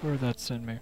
Where'd that send me?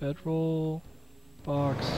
Bedroll, box.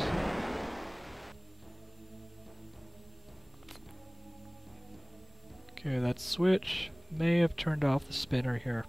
Okay, that switch may have turned off the spinner here.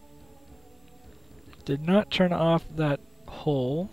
Did not turn off that hole.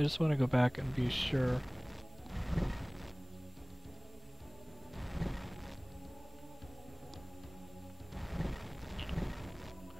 I just want to go back and be sure.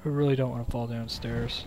I really don't want to fall downstairs.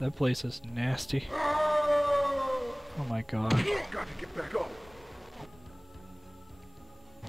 That place is nasty. Oh my god. Got to get back up.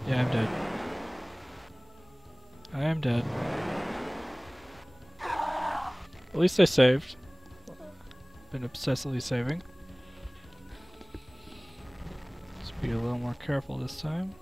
Yeah, I'm dead. I am dead. At least I saved. Been obsessively saving. Be a little more careful this time.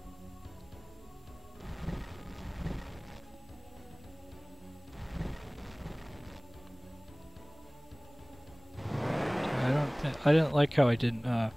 I don't I didn't like how I didn't uh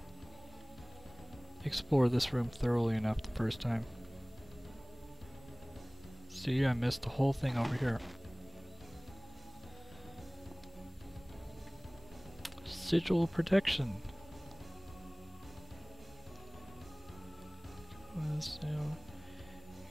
explore this room thoroughly enough the first time. See, I missed the whole thing over here. Sigil protection. Was now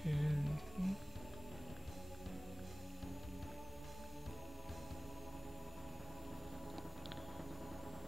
in-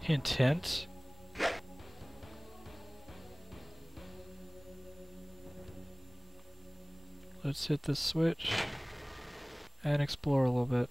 Hint, hint. Let's hit this switch and explore a little bit.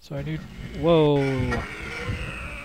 So I need, whoa,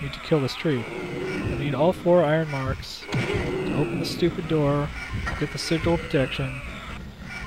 need to kill this tree. I need all four iron marks to open the stupid door, get the sigil protection,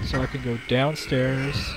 so I can go downstairs.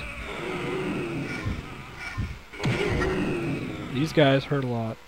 These guys hurt a lot.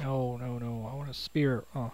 No, no, no. I want a spear. Oh.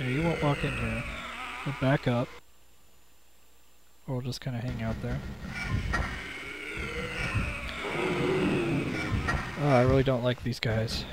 Okay, you won't walk in here. We'll back up. Or we'll just kind of hang out there. Oh, I really don't like these guys.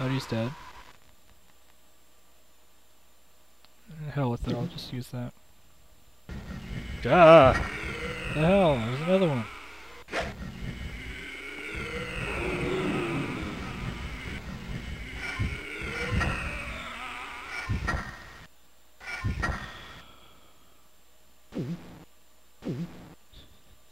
Oh, he's dead. Hell with it, I'll just use that. Ah! The hell, there's another one.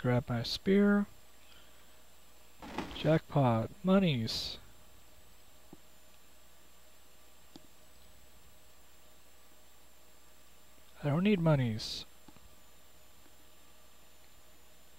Grab my spear. Jackpot. Monies. I don't need monies.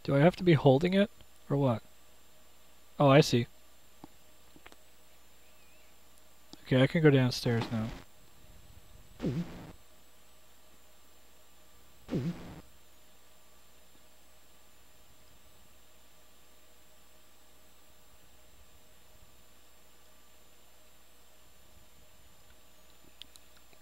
Do I have to be holding it? Or what? Oh, I see. Okay, I can go downstairs now.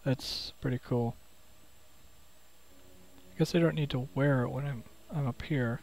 That's pretty cool. I guess I don't need to wear it when I'm I'm up here.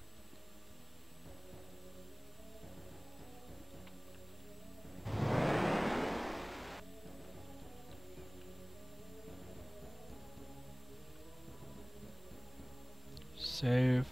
Save.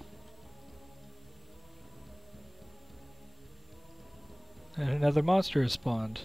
And another monster has spawned.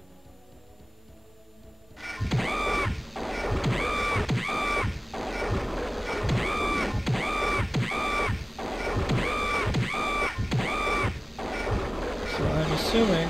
Assuming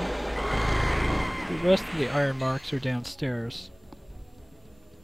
the rest of the iron marks are downstairs.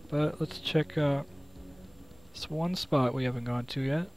But let's check out this one spot we haven't gone to yet.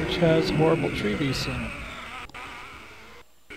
Which has horrible tree beasts in it.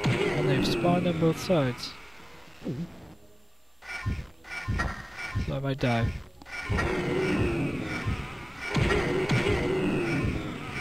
And they've spawned on both sides. So I might die.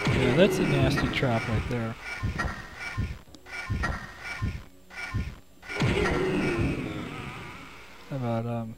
Yeah, that's a nasty trap right there. About, um...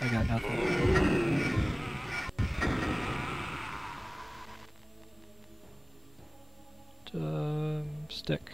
I got nothing. Um, stick.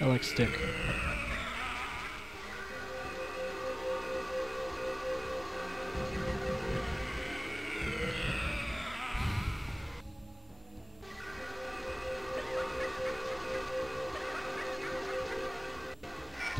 I like stick.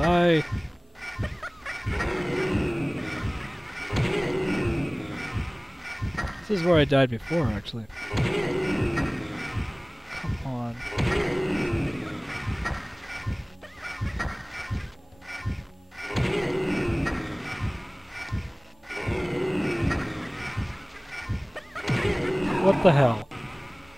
Die! This is where I died before, actually. Come on. What the hell?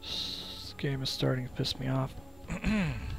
This game is starting to piss me off.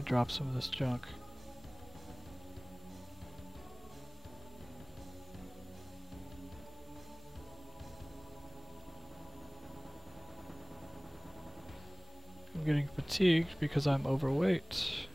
Gonna drop some of this junk. I'm getting fatigued because I'm overweight.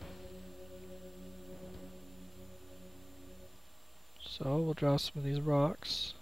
So we'll drop some of these rocks.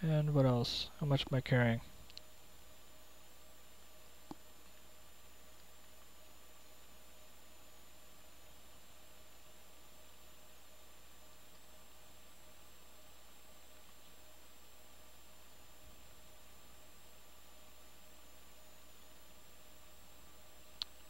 And what else? How much am I carrying?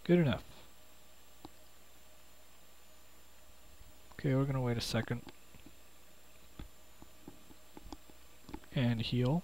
Good enough. Okay, we're gonna wait a second. And heal.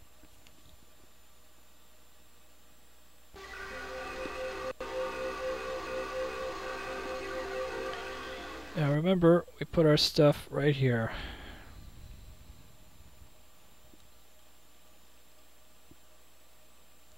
Now remember, we put our stuff right here.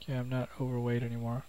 Okay, I'm not overweight anymore.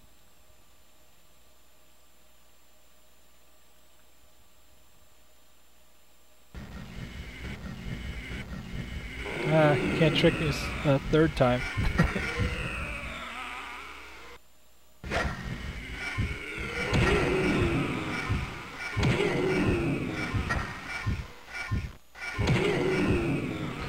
Ah, can't trick me a uh, third time.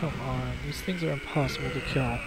Come on, these things are impossible to kill.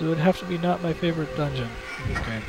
So it would have to be not my favorite dungeon in this game.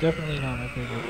Definitely not my favorite.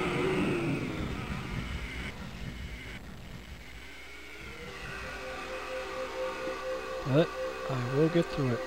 But I will get through it.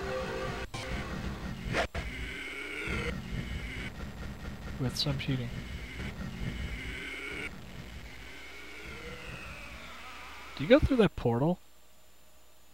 With some cheating. Do you go through that portal?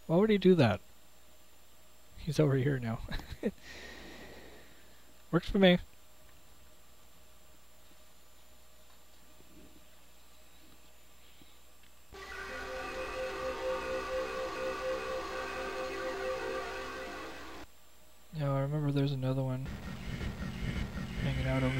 Why would he do that? He's over here now. Works for me.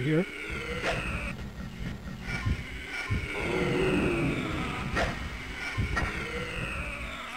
Here.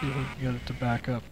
Can it to back up.